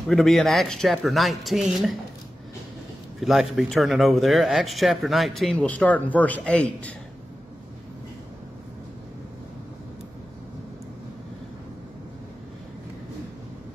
We're going to be in Acts chapter 19. If you'd like to be turning over there, Acts chapter 19, we'll start in verse 8.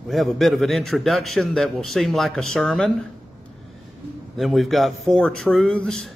We have a bit of an introduction that will seem like a sermon. Then we've got four truths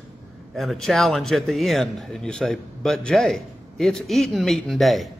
and a challenge at the end. And you say, But Jay, it's eating meeting day.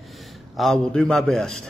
I will do my best.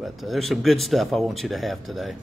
But uh, there's some good stuff I want you to have today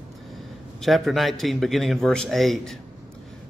chapter 19, beginning in verse 8.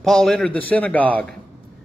Paul entered the synagogue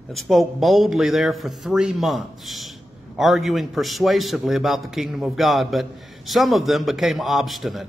and spoke boldly there for three months, arguing persuasively about the kingdom of God. But some of them became obstinate.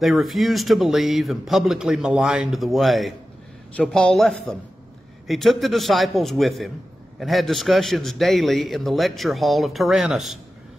They refused to believe and publicly maligned the way. So Paul left them. He took the disciples with him and had discussions daily in the lecture hall of Tyrannus.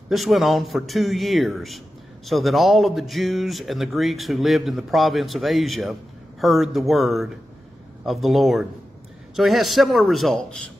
This went on for two years so that all of the Jews and the Greeks who lived in the province of Asia heard the word of the Lord. So he has similar results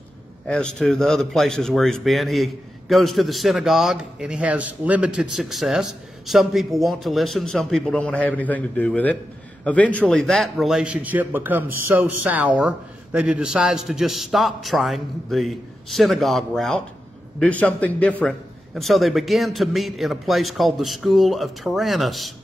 as to the other places where he's been. He goes to the synagogue and he has limited success. Some people want to listen, some people don't want to have anything to do with it. Eventually, that relationship becomes so sour that he decides to just stop trying the synagogue route, do something different and so they began to meet in a place called the School of Tyrannus.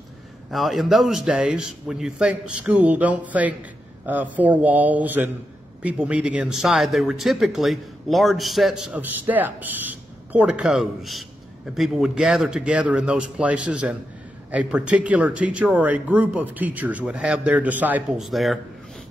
Now, in those days, when you think school, don't think uh, four walls and people meeting inside. They were typically large sets of steps, porticos, and people would gather together in those places, and a particular teacher or a group of teachers would have their disciples there,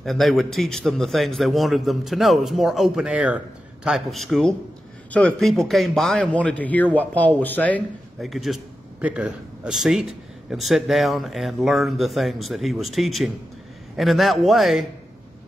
and they would teach them the things they wanted them to know. It was more open air type of school. So if people came by and wanted to hear what Paul was saying, they could just pick a, a seat and sit down and learn the things that he was teaching. And in that way,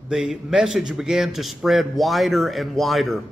the message began to spread wider and wider.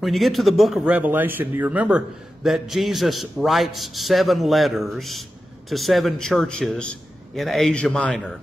When you get to the book of Revelation, do you remember that Jesus writes seven letters to seven churches in Asia Minor?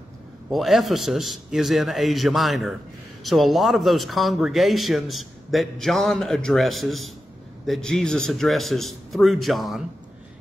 Well, Ephesus is in Asia Minor. So a lot of those congregations that John addresses, that Jesus addresses through John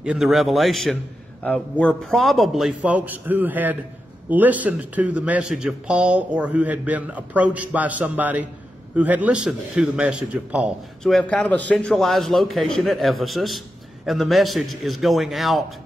in the Revelation, uh, were probably folks who had listened to the message of Paul or who had been approached by somebody who had listened to the message of Paul. So we have kind of a centralized location at Ephesus, and the message is going out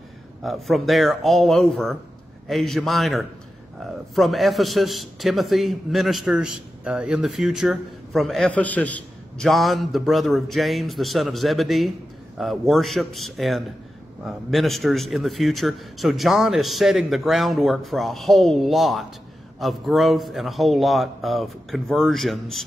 uh, from there all over Asia Minor. Uh, from Ephesus, Timothy ministers uh, in the future. From Ephesus, John, the brother of James, the son of Zebedee, uh, worships and uh, ministers in the future. So John is setting the groundwork for a whole lot of growth and a whole lot of conversions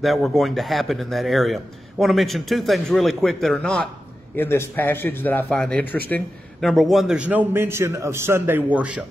that were going to happen in that area. I want to mention two things really quick that are not in this passage that I find interesting. Number one, there's no mention of Sunday worship.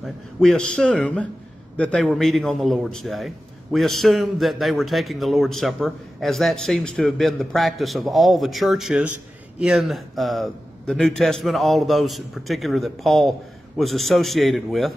Right? We assume that they were meeting on the Lord's Day. We assume that they were taking the Lord's Supper, as that seems to have been the practice of all the churches in uh, the New Testament, all of those in particular that Paul was associated with.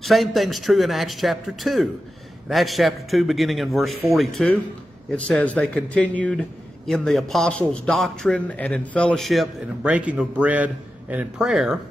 Same thing's true in Acts chapter 2. In Acts chapter 2, beginning in verse 42, it says, They continued in the apostles' doctrine and in fellowship and in breaking of bread and in prayer,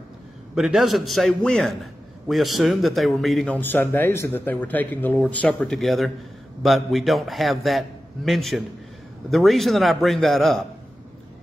but it doesn't say when. We assume that they were meeting on Sundays and that they were taking the Lord's Supper together, but we don't have that mentioned. The reason that I bring that up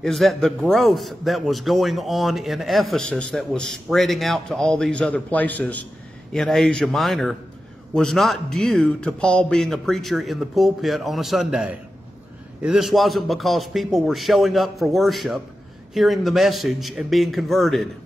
is that the growth that was going on in Ephesus, that was spreading out to all these other places in Asia Minor, was not due to Paul being a preacher in the pulpit on a Sunday. This wasn't because people were showing up for worship, hearing the message, and being converted.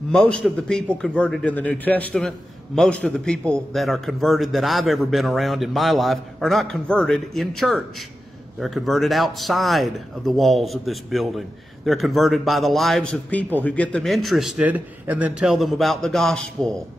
Most of the people converted in the New Testament, most of the people that are converted that I've ever been around in my life are not converted in church. They're converted outside of the walls of this building. They're converted by the lives of people who get them interested and then tell them about the gospel.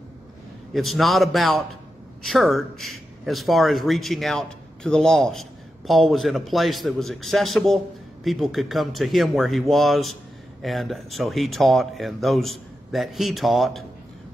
It's not about church as far as reaching out to the lost. Paul was in a place that was accessible. People could come to him where he was, and so he taught, and those that he taught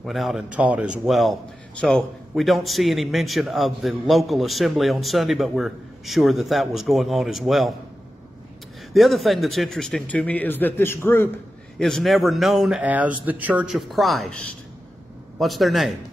went out and taught as well. So we don't see any mention of the local assembly on Sunday, but we're sure that that was going on as well. The other thing that's interesting to me is that this group is never known as the Church of Christ. What's their name?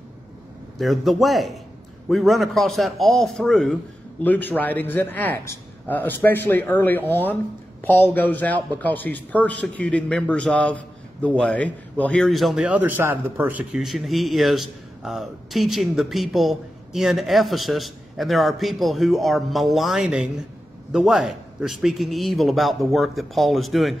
They're the way. We run across that all through Luke's writings and Acts, uh, especially early on. Paul goes out because he's persecuting members of the way. Well, here he's on the other side of the persecution. He is uh, teaching the people in Ephesus, and there are people who are maligning the way. They're speaking evil about the work that Paul is doing.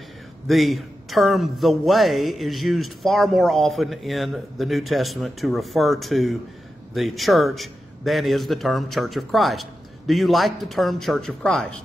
The term the way is used far more often in the New Testament to refer to the church than is the term Church of Christ. Do you like the term Church of Christ?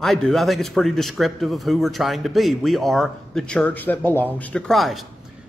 I do. I think it's pretty descriptive of who we're trying to be. We are the church that belongs to Christ.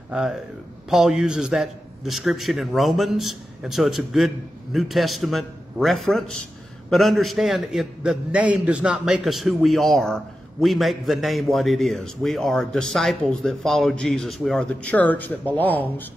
Uh, Paul uses that description in Romans, and so it's a good New Testament reference. But understand, it, the name does not make us who we are. We make the name what it is. We are disciples that follow Jesus. We are the church that belongs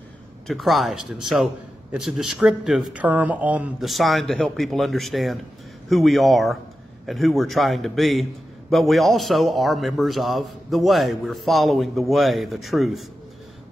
to Christ. And so it's a descriptive term on the sign to help people understand who we are and who we're trying to be. But we also are members of the way. We're following the way, the truth,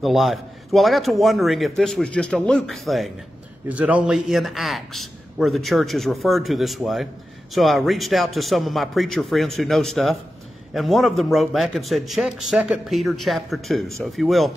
the life. So, Well, I got to wondering if this was just a Luke thing. Is it only in Acts where the church is referred to this way? So I reached out to some of my preacher friends who know stuff, and one of them wrote back and said, check 2 Peter chapter 2. So if you will,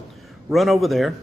run over there.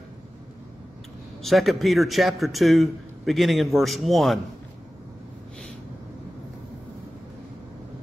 2 Peter chapter 2, beginning in verse 1.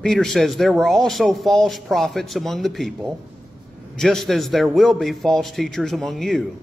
Peter says, There were also false prophets among the people, just as there will be false teachers among you.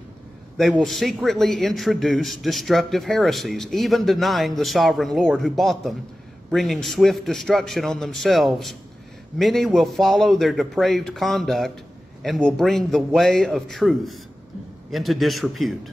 They will secretly introduce destructive heresies, even denying the sovereign Lord who bought them, bringing swift destruction on themselves. Many will follow their depraved conduct and will bring the way of truth into disrepute.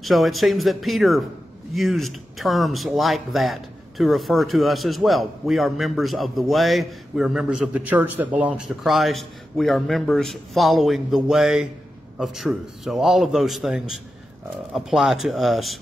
So it seems that Peter used terms like that to refer to us as well. We are members of the way. We are members of the church that belongs to Christ. We are members following the way of truth. So all of those things uh, apply to us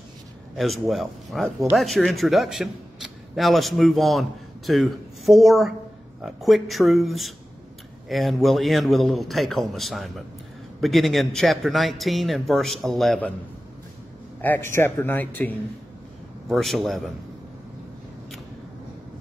as well. All right. Well, that's your introduction. Now let's move on to four uh, quick truths, and we'll end with a little take-home assignment, beginning in chapter 19 and verse 11. Acts chapter 19, verse 11.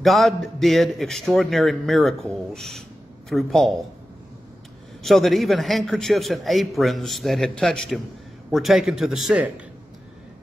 God did extraordinary miracles through Paul, so that even handkerchiefs and aprons that had touched him were taken to the sick,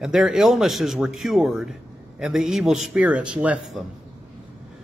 and their illnesses were cured, and the evil spirits left them.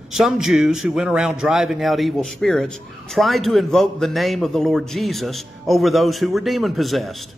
Some Jews who went around driving out evil spirits tried to invoke the name of the Lord Jesus over those who were demon possessed.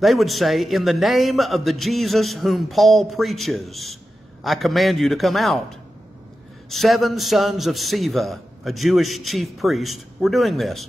They would say, In the name of the Jesus whom Paul preaches, I command you to come out. Seven sons of Sceva, a Jewish chief priest, were doing this.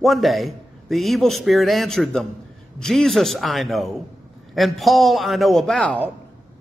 One day, the evil spirit answered them, Jesus I know, and Paul I know about,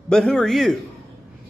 but who are you?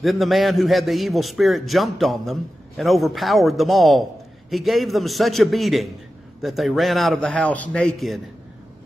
Then the man who had the evil spirit jumped on them and overpowered them all. He gave them such a beating that they ran out of the house naked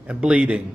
and bleeding.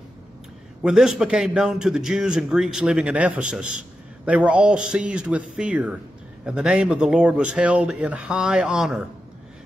When this became known to the Jews and Greeks living in Ephesus, they were all seized with fear, and the name of the Lord was held in high honor.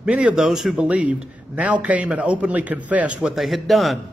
Many of those who believed now came and openly confessed what they had done.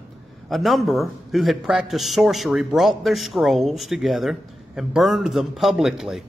A number who had practiced sorcery brought their scrolls together and burned them publicly.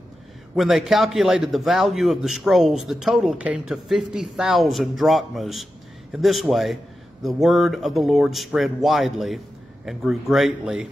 When they calculated the value of the scrolls, the total came to 50,000 drachmas. In this way, the word of the Lord spread widely and grew greatly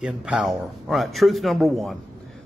in power. All right, truth number one.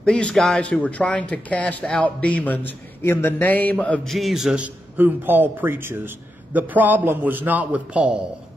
These guys who were trying to cast out demons in the name of Jesus, whom Paul preaches, the problem was not with Paul.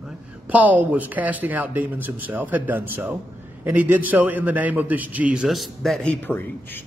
Right? Paul was casting out demons himself, had done so, and he did so in the name of this Jesus that he preached.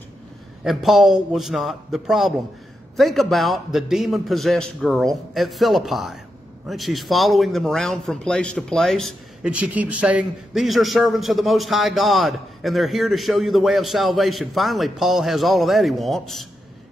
And Paul was not the problem. Think about the demon possessed girl at Philippi. Right? She's following them around from place to place. And she keeps saying, These are servants of the Most High God, and they're here to show you the way of salvation. Finally, Paul has all of that he wants,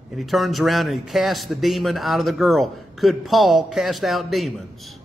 and he turns around and he casts the demon out of the girl. Could Paul cast out demons?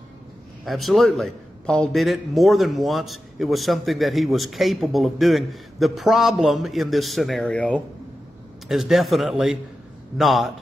Absolutely. Paul did it more than once. It was something that he was capable of doing. The problem in this scenario is definitely not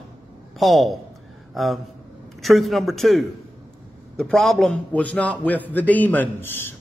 Paul. Um, truth number two the problem was not with the demons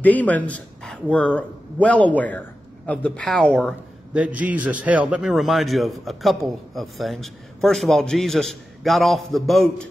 demons were well aware of the power that Jesus held. Let me remind you of a couple of things. First of all, Jesus got off the boat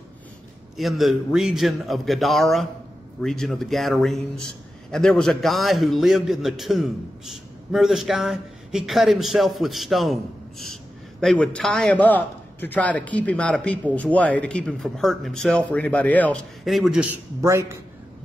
in the region of Gadara, region of the Gadarenes, and there was a guy who lived in the tombs. Remember this guy? He cut himself with stones. They would tie him up to try to keep him out of people's way, to keep him from hurting himself or anybody else, and he would just break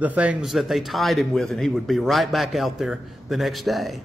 the things that they tied him with, and he would be right back out there the next day.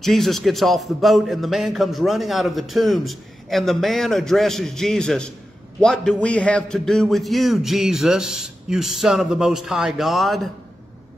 Jesus gets off the boat, and the man comes running out of the tombs, and the man addresses Jesus. What do we have to do with you, Jesus, you Son of the Most High God?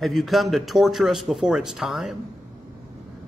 Have you come to torture us before it's time?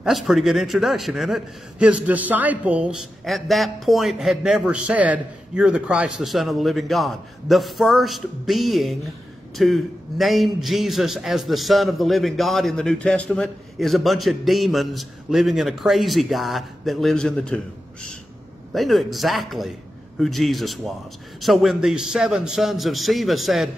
That's a pretty good introduction, isn't it? His disciples at that point had never said, You're the Christ, the Son of the living God. The first being to name Jesus as the Son of the living God in the New Testament is a bunch of demons living in a crazy guy that lives in the tombs. They knew exactly who Jesus was. So when these seven sons of Sceva said,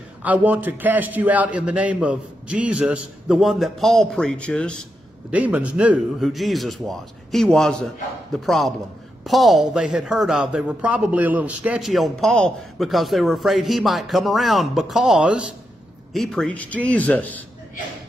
I want to cast you out in the name of Jesus, the one that Paul preaches, the demons knew who Jesus was. He wasn't the problem. Paul, they had heard of. They were probably a little sketchy on Paul because they were afraid he might come around because he preached Jesus.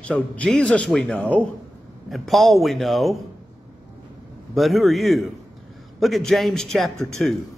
So Jesus we know, and Paul we know, but who are you? Look at James chapter 2.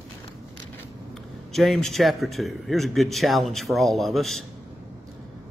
James chapter 2. Here's a good challenge for all of us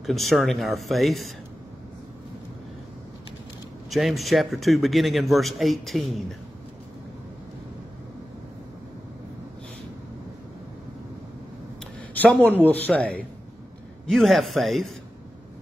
concerning our faith. James chapter 2, beginning in verse 18. Someone will say, You have faith,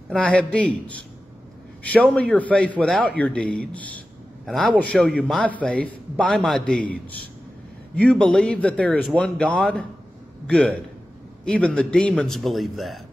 and I have deeds. Show me your faith without your deeds, and I will show you my faith by my deeds. You believe that there is one God? Good. Even the demons believe that,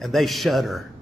and they shudder.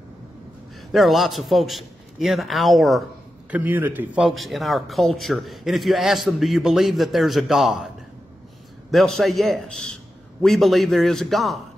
There are lots of folks in our community, folks in our culture, and if you ask them, Do you believe that there's a God? They'll say, Yes. We believe there is a God.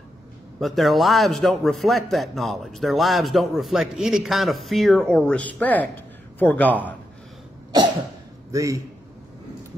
But their lives don't reflect that knowledge. Their lives don't reflect any kind of fear or respect for God. the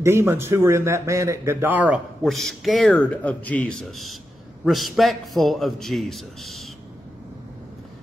demons who were in that man at Gadara were scared of Jesus, respectful of Jesus.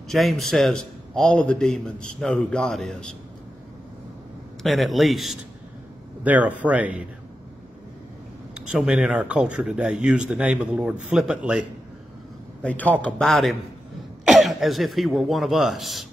James says all of the demons know who God is, and at least they're afraid. So many in our culture today use the name of the Lord flippantly. They talk about him as if he were one of us,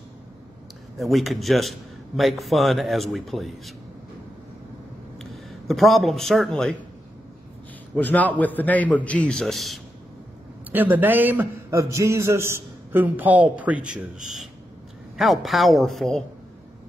that we can just make fun as we please. The problem certainly was not with the name of Jesus. In the name of Jesus, whom Paul preaches, how powerful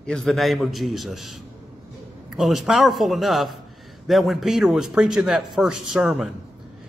is the name of Jesus? Well, it's powerful enough that when Peter was preaching that first sermon,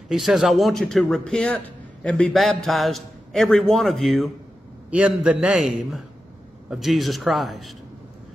he says, I want you to repent and be baptized, every one of you, in the name of Jesus Christ.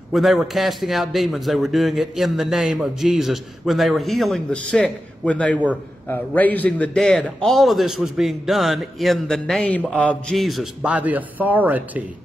When they were casting out demons, they were doing it in the name of Jesus. When they were healing the sick, when they were uh, raising the dead, all of this was being done in the name of Jesus, by the authority,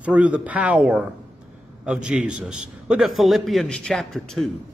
through the power of Jesus. Look at Philippians chapter 2.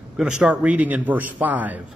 I'm going to start reading in verse 5.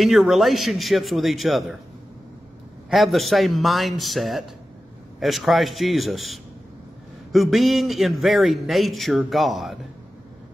In your relationships with each other, have the same mindset as Christ Jesus, who being in very nature God,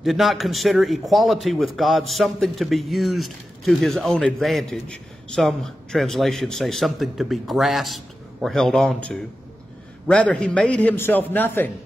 did not consider equality with God something to be used to his own advantage. Some translations say something to be grasped or held on to. Rather, he made himself nothing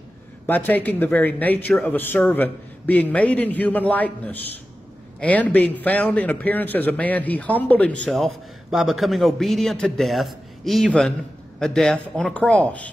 by taking the very nature of a servant, being made in human likeness. And being found in appearance as a man, he humbled himself by becoming obedient to death, even a death on a cross.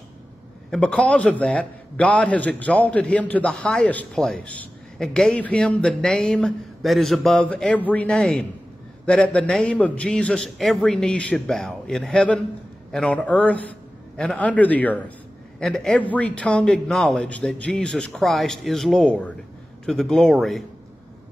And because of that, God has exalted him to the highest place and gave him the name that is above every name, that at the name of Jesus every knee should bow in heaven and on earth and under the earth, and every tongue acknowledge that Jesus Christ is Lord to the glory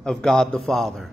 of God the Father.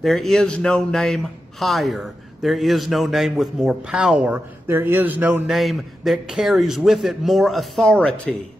There is no name higher There is no name with more power. There is no name that carries with it more authority.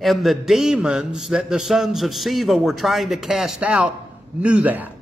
And the demons that the sons of Sceva were trying to cast out knew that.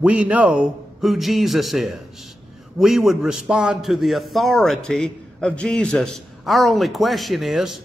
We know who Jesus is. We would respond to the authority of Jesus. Our only question is,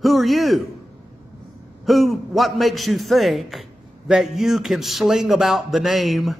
who are you? Who, what makes you think that you can sling about the name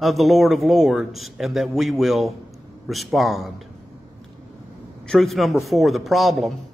of the Lord of Lords and that we will respond? Truth number four, the problem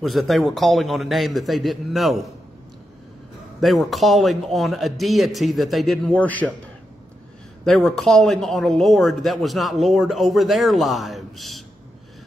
was that they were calling on a name that they didn't know. They were calling on a deity that they didn't worship. They were calling on a Lord that was not Lord over their lives.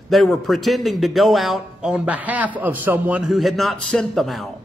They were pretending to go out on behalf of someone who had not sent them out.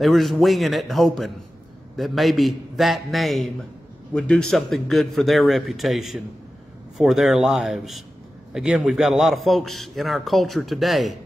They were just winging it and hoping that maybe that name would do something good for their reputation, for their lives. Again, we've got a lot of folks in our culture today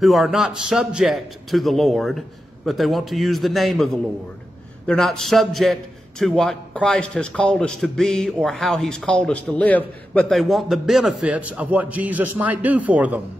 who are not subject to the Lord, but they want to use the name of the Lord. They're not subject to what Christ has called us to be or how He's called us to live, but they want the benefits of what Jesus might do for them.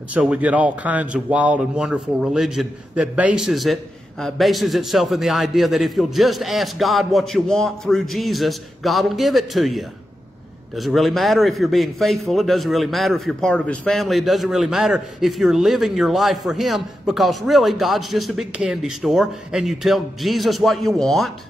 And so we get all kinds of wild and wonderful religion that bases it uh, bases itself in the idea that if you'll just ask God what you want through Jesus, God will give it to you. Doesn't really matter if you're being faithful. It doesn't really matter if you're part of His family. It doesn't really matter if you're living your life for Him because really God's just a big candy store and you tell Jesus what you want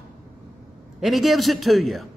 and he gives it to you.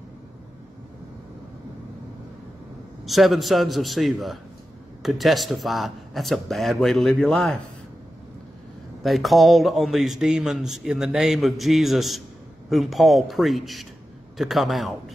Seven sons of Sceva could testify that's a bad way to live your life. They called on these demons in the name of Jesus, whom Paul preached, to come out.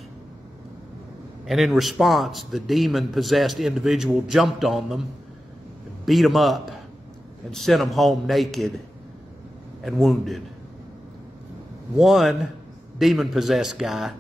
And in response, the demon possessed individual jumped on them, beat them up, and sent them home naked and wounded. One demon possessed guy,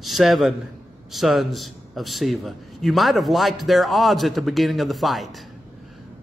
seven sons of Sceva. You might have liked their odds at the beginning of the fight,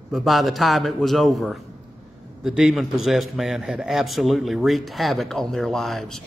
but by the time it was over, the demon possessed man had absolutely wreaked havoc on their lives.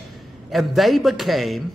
And they became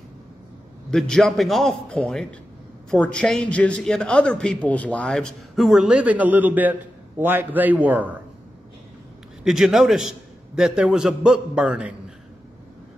the jumping off point for changes in other people's lives who were living a little bit like they were. Did you notice that there was a book burning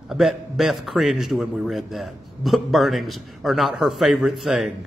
I bet Beth cringed when we read that. Book burnings are not her favorite thing.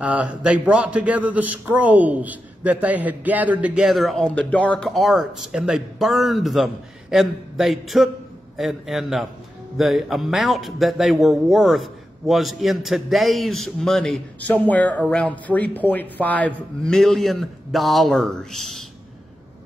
Uh, they brought together the scrolls that they had gathered together on the dark arts and they burned them. And they took, and, and uh, the amount that they were worth was in today's money somewhere around $3.5 million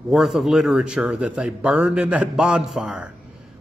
worth of literature that they burned in that bonfire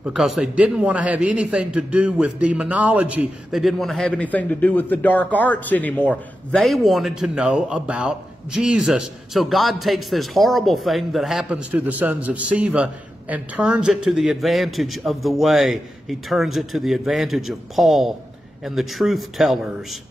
because they didn't want to have anything to do with demonology. They didn't want to have anything to do with the dark arts anymore. They wanted to know about Jesus. So God takes this horrible thing that happens to the sons of Sceva and turns it to the advantage of the way. He turns it to the advantage of Paul and the truth tellers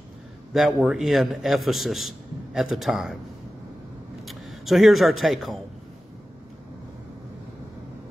that were in Ephesus at the time. So here's our take home.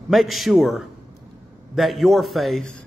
Make sure that your faith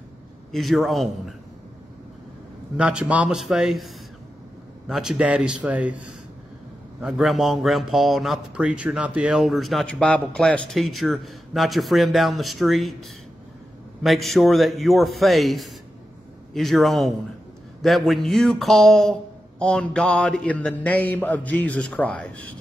is your own. Not your mama's faith, not your daddy's faith, not grandma and grandpa, not the preacher, not the elders, not your Bible class teacher, not your friend down the street. Make sure that your faith is your own. That when you call on God in the name of Jesus Christ,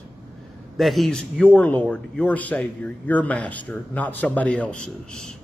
that He's your Lord, your Savior, your Master, not somebody else's.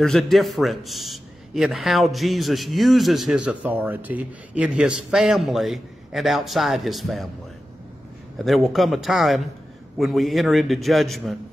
There's a difference in how Jesus uses his authority in his family and outside his family. And there will come a time when we enter into judgment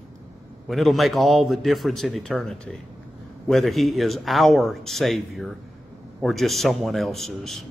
when it'll make all the difference in eternity whether he is our Savior or just someone else's.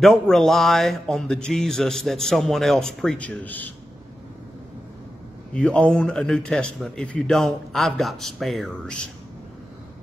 Don't rely on the Jesus that someone else preaches you own a New Testament. If you don't, I've got spares.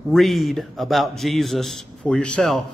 Read about Jesus for yourself.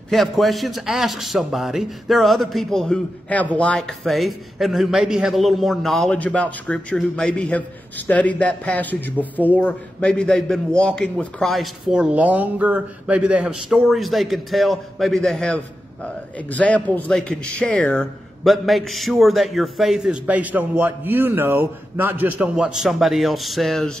If you have questions, ask somebody. There are other people who have like faith and who maybe have a little more knowledge about Scripture, who maybe have studied that passage before. Maybe they've been walking with Christ for longer. Maybe they have stories they can tell. Maybe they have uh, examples they can share. But make sure that your faith is based on what you know, not just on what somebody else says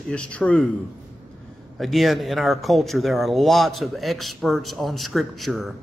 is true. Again, in our culture, there are lots of experts on Scripture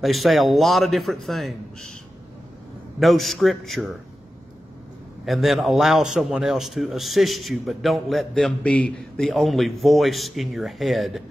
they say a lot of different things. Know Scripture. And then allow someone else to assist you, but don't let them be the only voice in your head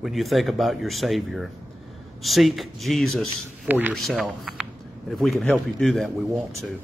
when you think about your Savior. Seek Jesus for yourself. And if we can help you do that, we want to.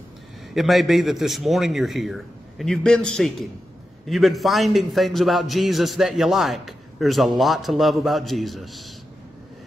It may be that this morning you're here and you've been seeking and you've been finding things about Jesus that you like. There's a lot to love about Jesus.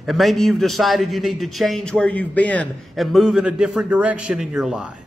And maybe you've decided you need to change where you've been and move in a different direction in your life.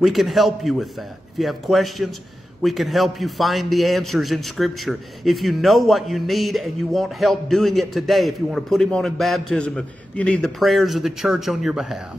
We can help you with that. If you have questions, we can help you find the answers in Scripture. If you know what you need and you want help doing it today, if you want to put Him on in baptism, if you need the prayers of the church on your behalf,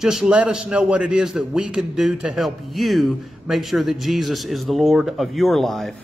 just let us know what it is that we can do to help you make sure that Jesus is the Lord of your life,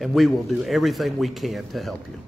and we will do everything we can to help you.